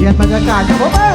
เปลี่ยนบรรยากาศครับผมเอ้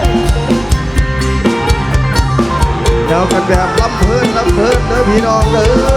ยวกันแบบลำเพลินลำเพลินเด้อพี่น้องเด้อ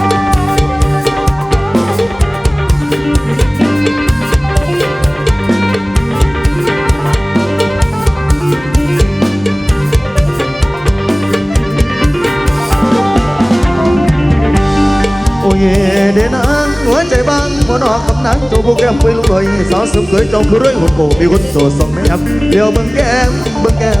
เดนังหัวใจบางหัวนอกกำนังโจผู้แก้มไปลุกเลยสาวสมเคยจองคือรื่อยหัวโกมีคนโสดสองแม่เดี๋ยวเบิ่งแก้มเบิ่งแก้ม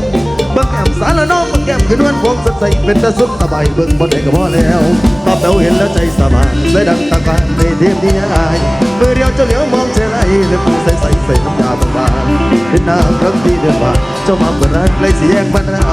เบิ่งแก้มสารละน้องเบิ่งแก้มคือนวลพวงสดใสเป็นตาสุดตาใบเบิ่งบนไหนก็พอแล้วตอบเดาเห็นแล้วใจสบายเลยดังตาฟ้าในเทียมที่ยังอายมือเดียวจะเหลียวมองเจไรเลยปูใสใสใส่น้ำยาบางๆเป็นน้ำรักที่เดือดว่าเจ้ามาเปิดร้านเลยสีแยกบ้านเรา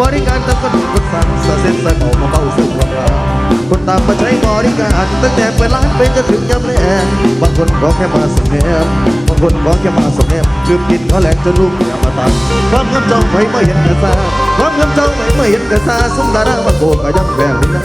บริการตะกันคนสั่งสะเซ็นสะเมามาเบาสู่ความเรา คนตามมาใช้บริการตั้งแต่เปิดร้านไปจนถึงยามแลงบางคนบอแค่มาสมแนมบางคนบอแค่มาสมแนมลืมกินเขาแหลงจนลูกอย่ามาตัดความเงินเจ้าไม่ไม่เห็นกระซาความเงินเจ้าไม่ไม่เห็นกระซาสมดารามาโกก็ยังแบ่งนะ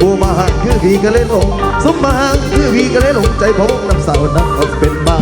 กูมาหาคือพี่ก็เลยหลงสมมาหาคือพี่ก็เลยหลงใจผมน้ำสาวน้ำเขาเป็นบ้า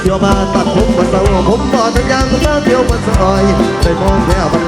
เที่ยวมาตัดผมมาเศร้าผมบ่ทันยางก็มาเที่ยวมาซอยได้มองแค่มัน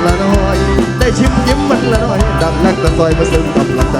ก็ซอยมาซึ้งกำลังใจ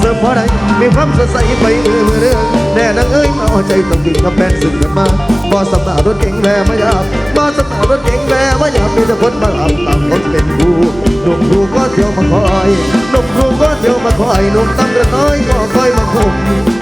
เสิร์ฟพอได้มีความสดใสไปมือมือเรื่องแน่นางเอ้ยมาเอาใจต้องกินกับแฟนสึกกันมาบ่สำนารถเก่งแม่มายามบ่สำนารถเก่งแม่มายามมีแต่คนมาอับต่างคนเป็นผู้หนุ่มครูก็เที่ยวมาคอยหนุ่มครูก็เที่ยวมาคอยหนุ่มตำรวจน้อยก็คอยมาคุม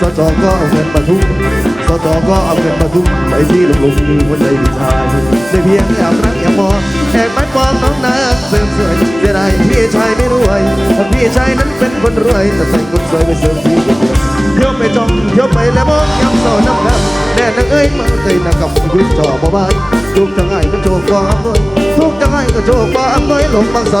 สจก็เอาเงินมาทุ่ม สจก็เอาเงินมาทุ่มไปที่ลงลงมีหัวใจผู้ชายได้เพียงแอบรักแอบมองแอบไม่ปองน้องนางเสริมสวยเสียดายพี่ชายไม่รวยถ้าพี่ชายนั้นเป็นคนรวยแต่ใส่คนสวยไปเสริมพี่คนเดียวเที่ยวไปจองเที่ยวไปแล้วมองยังเศร้าน้ำน้ำแน่นางเอ้ยมาเคยนักกับคุณจอบ่บายทุกจังไงก็โชคก็อำนวยทุกจังไงก็โชคก็อำนวยหลงบางสา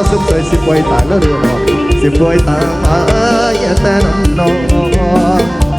วซึมใส่สิบว้ตายแล้วเรือนอสิบว้ตายอย่าแต่น้ำนอง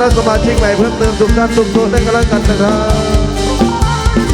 รับสมาชิกใหม่เพิ่มเติมทุกท่านทุกคนได้กันแล้วกันนะครับ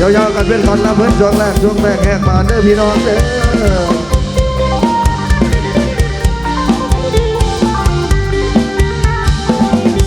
ยาวๆกันเป็นก่อนนะเพื่อนช่วงแรกช่วงแรกแหกมาเด้อพี่น้องเด้อ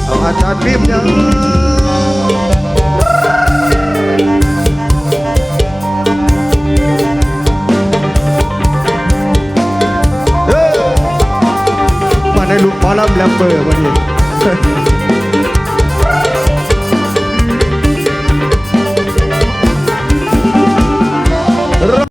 เอาอาจารย์พิมพ์ยังมาในลูกหมอลำแรปเปอร์วันนี้